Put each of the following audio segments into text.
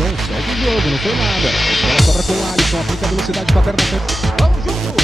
chão, segue o jogo, não foi nada. Ela sobra com o Alisson, aplica a velocidade com a perna frente. Vamos junto!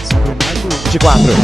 E. São Bernardo 24.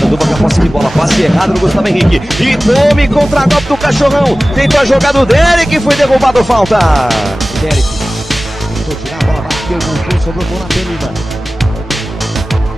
Dando uma posse de bola, passe errado no Gustavo Henrique. E tome contra golpe do cachorrão. Tentou a jogada do Derek, foi derrubado, falta. Derek. Tentou tirar a bola, bateu, voltou, sobrou com o Natan Lima.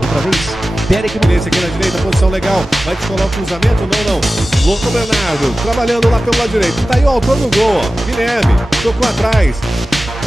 Outra vez, Derek Esse aqui na direita, posição legal. Vai descolar o cruzamento? Não, não. Louco Bernardo, trabalhando lá pelo lado direito. Tá aí o autor do gol, ó. Guilherme, tocou atrás.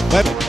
Vai. a.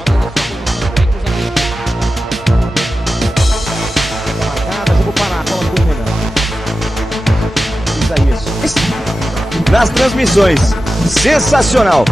Nas transmissões. Sensacional.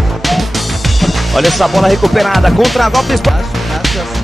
Olha essa bola recuperada contra golpe do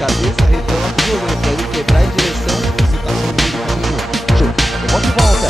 cabeça, retorna pro goleiro, pra ele quebrar em direção se tá sendo Rebote de volta.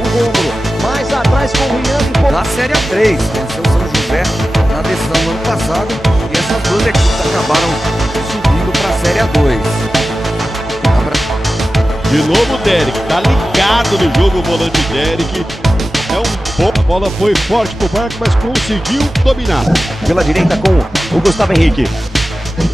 O Rômulo. Mais atrás com o Rian e. Na Série A3, venceu o São José na decisão no ano passado e essas duas equipes acabaram subindo para a Série A2. De novo o Derek, tá ligado no jogo o volante Derek. É um bom. A bola foi forte pro Marco, mas conseguiu dominar. Pela direita com o Gustavo Henrique.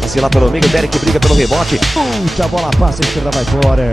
Passe lá pelo meio, o Derek briga pelo rebote. Puxa, a bola passa, a esquerda vai fora.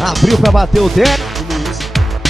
Abriu pra bater o Derek. Luiz.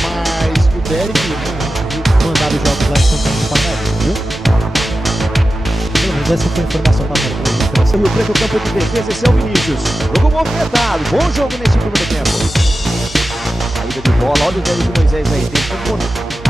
Mas o Derek né, mandava os jogos lá em São Paulo pra caramba, viu? Pelo menos essa foi a informação pela imprensa. No preto campo de defesa, esse é o Vinícius. Jogo movimentado, bom jogo nesse primeiro tempo. Saída de bola, olha o Derek Moisés aí. Tem que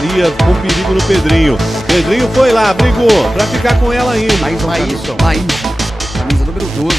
chegaria com perigo no Pedrinho. Pedrinho foi lá, brigou pra ficar com ela ainda. Mais Maílson. Maílson, camisa número 12.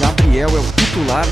Gabriel é o titular,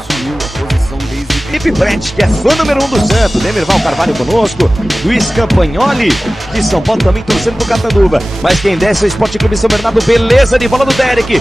assumiu a posição desde Felipe Brett, que é fã número um do Santos. Demerval Carvalho conosco. Luiz Campagnoli, de São Paulo, também torcendo pro Catanduva. Mas quem desce é o Esporte Clube São Bernardo. Beleza de bola do Derek.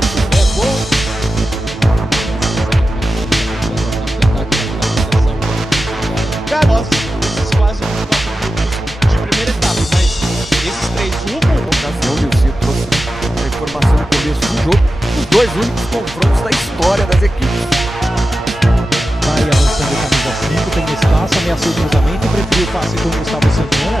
Ameaçou o cruzamento, preferiu o passe com o Gustavo Santana.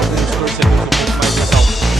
alguns torcedores um pouco mais.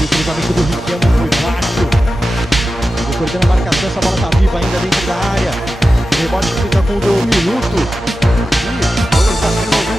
E o cruzamento do Riquelme foi baixo. Cortando a marcação, essa bola tá viva ainda dentro da área. O rebote fica com o do minuto. Vamos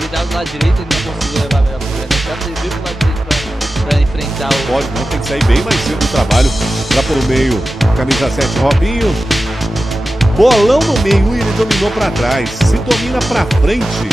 Ele dá do lado direito, ele não conseguiu levar a bola pra ele veio pro lado direito pra, pra enfrentar o. Pode, não tem que sair bem mais cedo do trabalho. Lá pelo meio, camisa 7, Robinho. Bolão no meio e ele dominou pra trás. Se domina pra frente.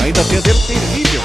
Ainda tem a Tempo terrível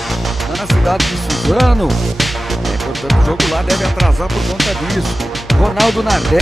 lá na cidade de Suzano. É, portanto, o jogo lá deve atrasar por conta disso. Ronaldo Nardé.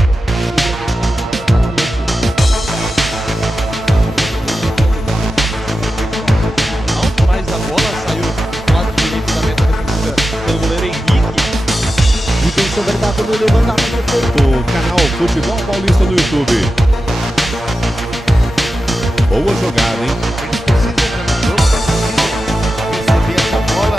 E levantamento feito. o canal Futebol Paulista no YouTube. Boa jogada, hein?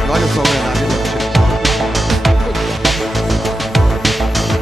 E olha só o Bernardo.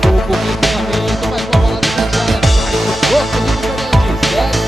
O uma bola dentro da área. Aí puxou, Felipe Fernandes. Derek.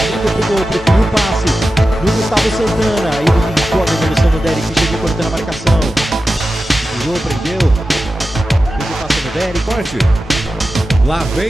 Felipe jogou, preferiu o passe no Gustavo Santana. Aí ele limpou a devolução do Derek, chegou cortando a marcação. Segurou, prendeu. O Derek. Corte. Lá vem.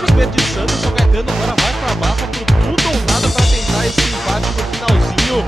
Desperdiçando o São Caetano, agora vai pra barra pro tudo ou nada pra tentar esse empate no finalzinho.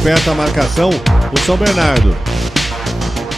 Aperta a marcação. O São Bernardo.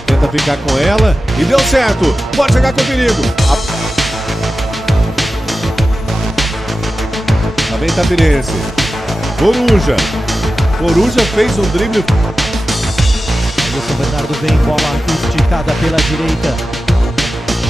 Tenta ficar com ela. E deu certo. Pode chegar com perigo. Lá vem Tapirense. Coruja. Coruja fez um drible. O São Bernardo vem, bola esticada pela direita.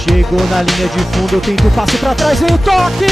Chegou na linha de fundo, tenta o passe pra trás, vem o toque!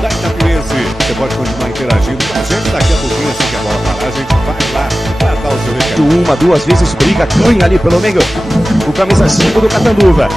Da Itapirense. Você pode continuar interagindo com a gente daqui a pouquinho, assim que a bola parar, a gente vai lá Uma, duas vezes briga, ganha ali pelo meio. O camisa 5 do Catanduva.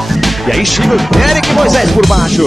E aí chega o Derek Moisés por baixo.